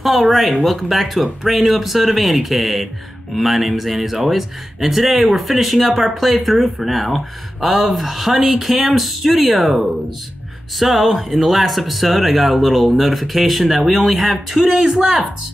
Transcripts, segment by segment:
Alright, and welcome back to a brand new episode of Andycade. My name is Andy as always, and today we're finishing up our playthrough, for now, of HunieCam Studios. So, in the last episode, I got a little notification that we only have two days left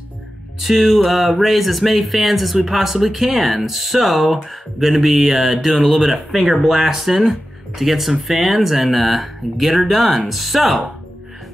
to uh, raise as many fans as we possibly can. So, I'm going to be uh, doing a little bit of finger blasting to get some fans and uh, get her done. So,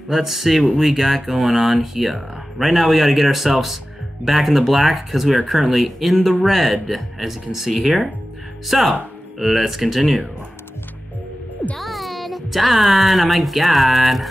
let's see what we got going on here. Right now, we got to get ourselves back in the black because we are currently in the red, as you can see here. So, let's continue. Done. Done! Oh my god.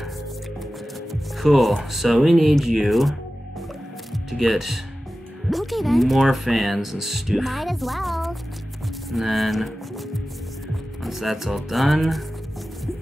Cool. So we need you to get Okay more fans and stuff. Might as well. And then once that's all done,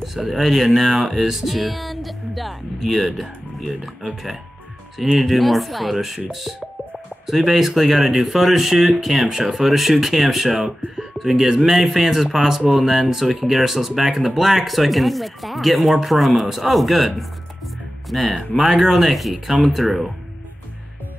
so the idea now is to And done. good, good. Okay. So you need to do more photo shoots. So we basically got to do photo shoot, cam show, photo shoot, cam show. So we can get as many fans as possible, and then so we can get ourselves back in the black, so I can Done with that. get more promos. Oh, good. Man, my girl Nikki coming through.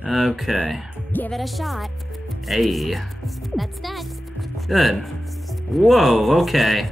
Okay. Give it a shot. Hey. That's next. Good. Whoa, okay.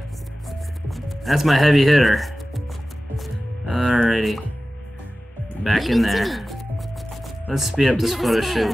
That's my heavy hitter. Alrighty. Back in there. Let's speed up this photo shoot.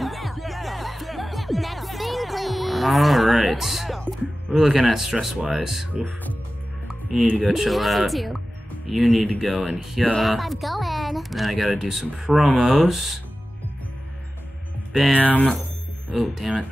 Next thing, please. Alright. We're looking at stress wise. Oof. You need to go chill out. You need to go in here. Then I gotta do some promos. Bam. Oh, damn it.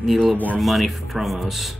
Need a little more money for promos.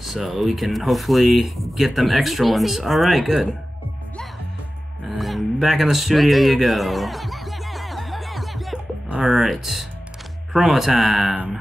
So we can hopefully get them extra ones. Alright, good. Back in the studio you go. Alright. Promo time.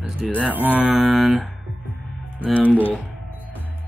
Let's do that one. Then we'll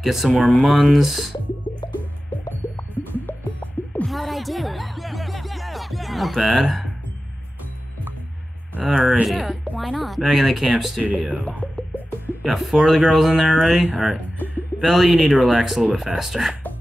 get some more muns. How'd I do? Not bad. Alrighty. Sure. Why not? Back in the camp studio. Got four of the girls in there already? Alright. Beli, you need to relax a little bit faster.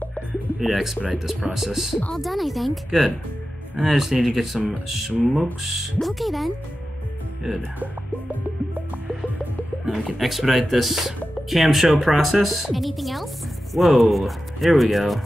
need to expedite this process. All done, I think. Good. I just need to get some smokes. Okay then. Good. Now we can expedite this cam show process. Anything else? Whoa, here we go.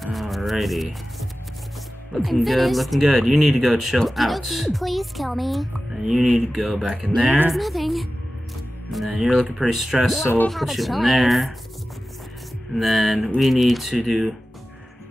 Alrighty. Looking good, looking good. You need to go chill out. Please kill me. And you need to go back in there. There's there. nothing. And then you're looking pretty stressed, so we'll put you a in there. And then we need to do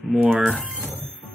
more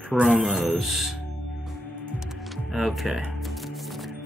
promos. Okay.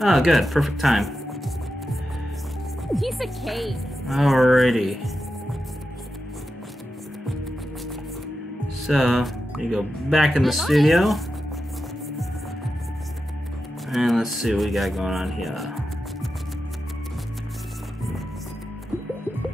Oh, good. Perfect time. Piece of cake. Alrighty. So, we go back in the studio. And let's see what we got going on here.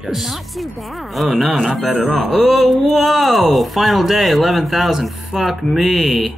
Yes. Not too bad. Oh no, not bad at all. Oh, whoa! Final day, 11,000. Fuck me.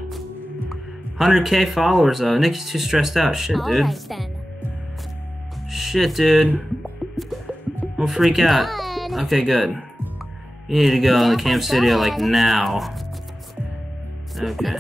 100k followers though. Nikki's too stressed out. Shit, All dude. right. Shit, dude. Don't freak out. Okay, good. You need to go in the camp studio like now. Okay,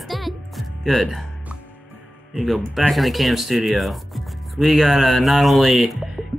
good. You go back in the camp studio. We gotta not only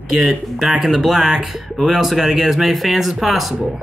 get back in the black, but we also gotta get as many fans as possible.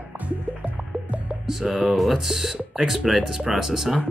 So let's expedite this process, huh?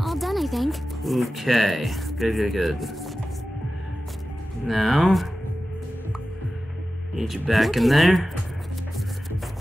All done, I think. Okay, good, good, good. Now, need you back in there.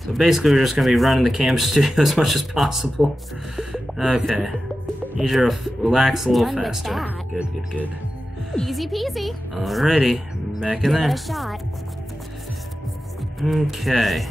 So basically, we're just gonna be running the cam studio as much as possible. Okay, need you to relax a little faster. Good, good, good. Easy peasy. Alrighty, back in there. Okay.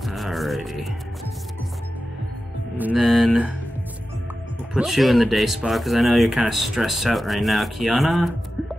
Alrighty. And then we'll put you in the day spot because I know you're kind of stressed out right now, Kyanna,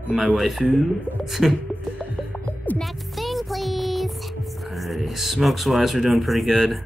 my waifu. Next thing, please. Alrighty, smokes wise, we're doing pretty good.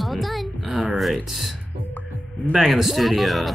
All done. Alright. Back in the studio.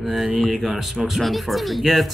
Have a choice. And then you need to go on a smokes run before I forget.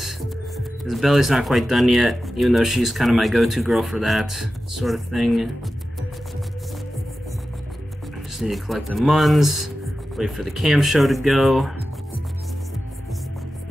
His Beli's not quite done yet, even though she's kind of my go-to girl for that sort of thing. Just need to collect the muns. Wait for the cam show to go.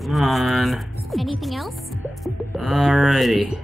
Come on. Anything else? Alrighty.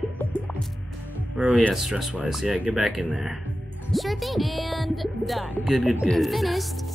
Where are we at stress wise? Yeah, get back in there. Sure thing. And done. Good, good, good. finished.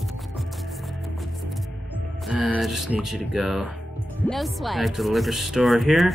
Uh, I just need you to go No sweat. back to the liquor store here.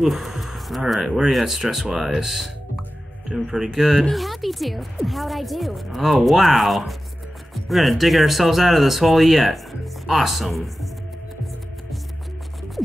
Alright, where are you at stress wise? Doing pretty good. Be happy to. How'd I do? Oh, wow. We're gonna dig ourselves out of this hole yet. Awesome.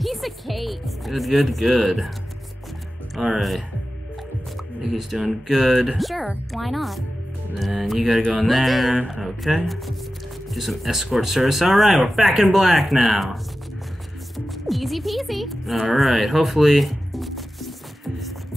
Piece of cake. Good, good, good. Alright. I think he's doing good. Sure, why not? And then you gotta go in there. Okay. Do some escort service. Alright, we're back in black now. Easy peasy. Alright, hopefully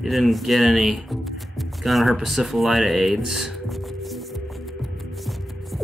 you didn't get any gun herpesiphyllida AIDS.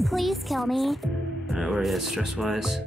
Please kill me. Alright, where are you at stress wise?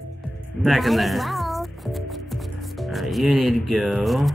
Back in Might as there. well. Alright, you need to go.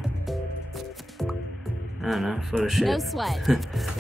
I don't know, photo shoot. No sweat.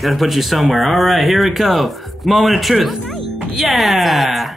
Gotta put you somewhere. Alright, here we go. Moment of truth. Right. Yeah!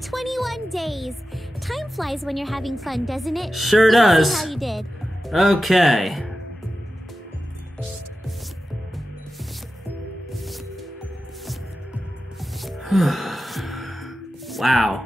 Time's up. 21 days. Time flies when you're having fun, doesn't it? Sure Let's see does. how you did. Okay. wow.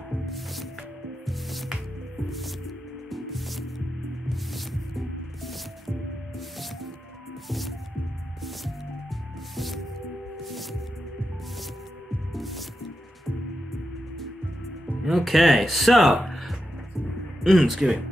Okay, so Mm, excuse me.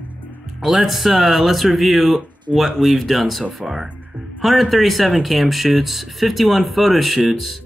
Let's uh, let's review what we've done so far. 137 cam shoots, 51 photo shoots,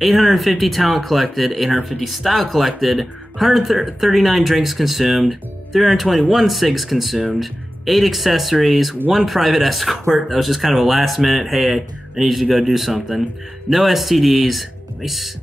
850 talent collected, 850 style collected, 139 drinks consumed, 321 cigs consumed, 8 accessories, 1 private escort. That was just kind of a last minute, hey, I need you to go do something. No STDs. Nice.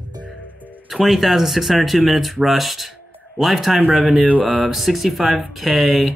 20,602 minutes rushed, lifetime revenue of 65k,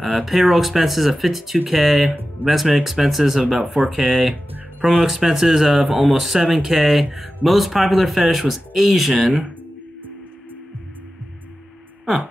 uh, payroll expenses of 52k, investment expenses of about 4k, promo expenses of almost 7k. Most popular fetish was Asian. Huh.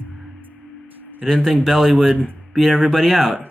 I didn't think Beli would beat everybody out.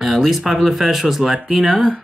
Uh, least popular fetish was Latina.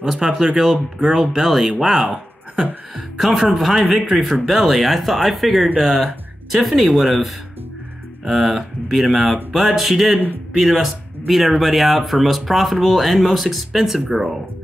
Most popular girl, girl Beli. Wow. Come from behind victory for Beli. I thought I figured uh, Tiffany would have uh, beat him out, but she did beat us, beat everybody out for most profitable and most expensive girl.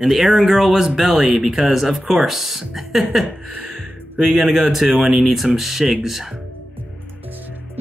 And the errand girl was Beli because, of course, who are you gonna go to when you need some shigs?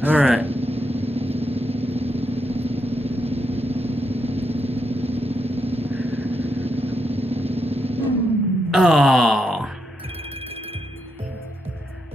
All right. Oh.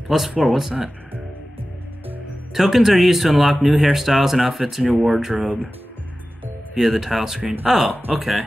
Plus four, what's that? Tokens are used to unlock new hairstyles and outfits in your wardrobe via the tile screen. Oh, okay.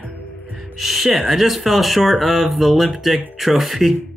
Shit, I just fell short of the limp dick trophy.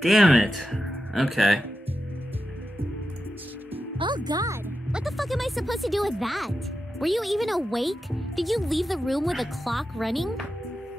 Damn it. Okay. Oh god. What the fuck am I supposed to do with that? Were you even awake? Did you leave the room with the clock running?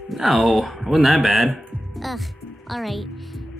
No, it wasn't that bad. Ugh. Alright.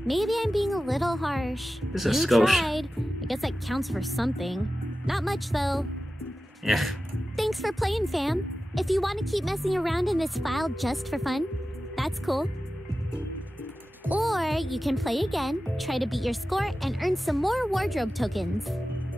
Maybe I'm being a little harsh. This is you tried. I guess that counts for something. Not much though. Yeah. Thanks for playing, fam. If you want to keep messing around in this file just for fun, that's cool. Or you can play again, try to beat your score, and earn some more wardrobe tokens.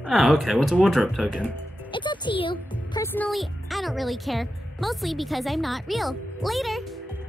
Oh, okay. What's a wardrobe token? It's up to you. Personally, I don't really care. Mostly because I'm not real. Later!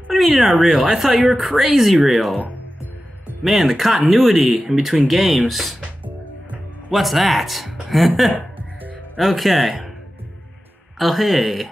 What do you mean you're not real? I thought you were crazy real. Man, the continuity in between games. What's that? okay. Oh, hey.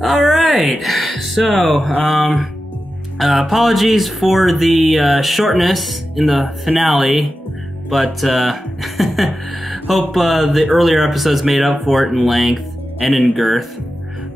All right. So, um, uh, apologies for the uh, shortness in the finale, but uh, hope uh, the earlier episodes made up for it in length and in girth.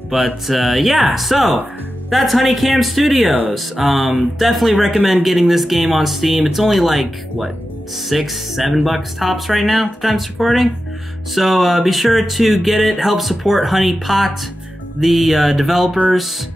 But uh, yeah, so that's HunieCam Studios. Um, definitely recommend getting this game on Steam. It's only like what six, seven bucks tops right now at the time's recording. So uh, be sure to get it. Help support HuniePot, the uh, developers.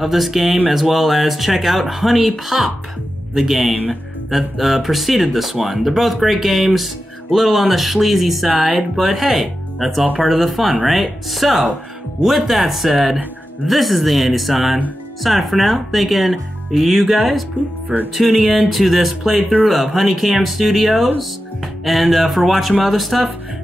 of this game, as well as check out HuniePop, the game that uh, preceded this one. They're both great games, a little on the sleazy side, but hey, that's all part of the fun, right? So, with that said, this is the Andy San. Sign for now, thanking you guys for tuning in to this playthrough of HunieCam Studios and uh, for watching my other stuff.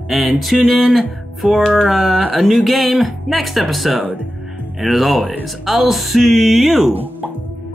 And tune in for uh, a new game next episode. And as always, I'll see you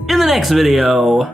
in the next video.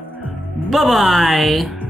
Bye bye.